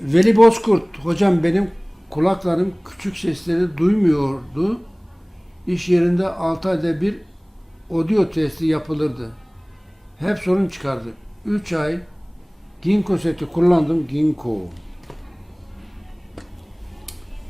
Veli Bozkurt, hocam benim kulaklarım küçük sesleri duymuyordu. İş yerinde 6 ayda bir audio testi yapılırdı. Hep sorun çıkardı. 3 ay Ginkgo seti kullandım. Ginkgo.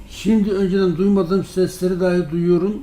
Şimdi önceden duymadığım sesleri dahi duyuyorum.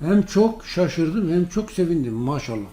Hem çok şaşırdım hem çok sevindim maşallah.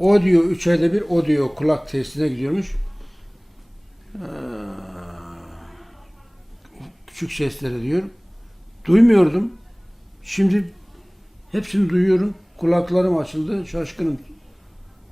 Audio 3 ayda bir audio kulak testine gidiyormuş. Ee, küçük sesleri diyor. Duymuyordum. Şimdi hepsini duyuyorum. Kulaklarım açıldı. Şaşkınım.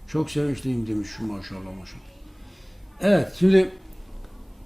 Çok sevinçliyim demiş şu maşallah maşallah. Evet şimdi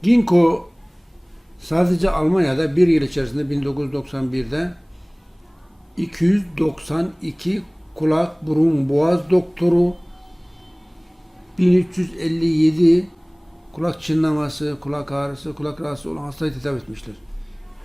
Ginkgo sadece Almanya'da bir yıl içerisinde 1991'de 292 kulak, burun, boğaz doktoru 1357 kulak çınlaması, kulak ağrısı, kulak rahatsızlığı olan hastayı tedavi etmişler.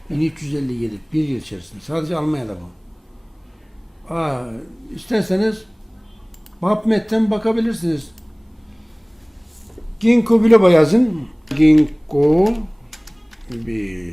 1357 bir yıl içerisinde. Sadece Almanya'da bu. Aa, isterseniz PubMed'den bakabilirsiniz. Ginkgo biloba yazın. Ginkgo biloba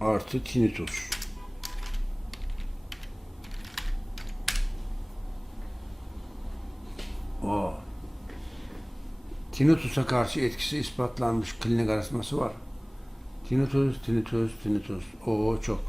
artı tinnitus. Tinnitus'a karşı etkisi ispatlanmış klinik araştırması var. Tinnitus, tinnitus, tinnitus. O çok.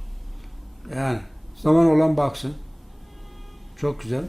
Yani zaman olan baksın. Çok güzel.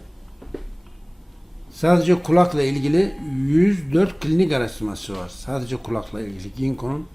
Sadece kulakla ilgili 104 klinik araştırması var. Sadece kulakla ilgili. Ginkgo'nun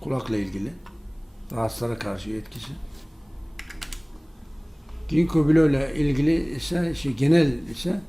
kulakla ilgili rahatsızlara karşı etkisi. Ginkgo ile ilgili ise şey, genel ise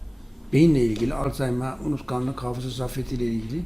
beyinle ilgili Alzheimer, unutkanlık, hafıza zafiyeti ile ilgili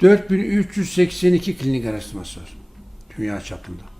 4382 klinik araştırması var dünya çapında.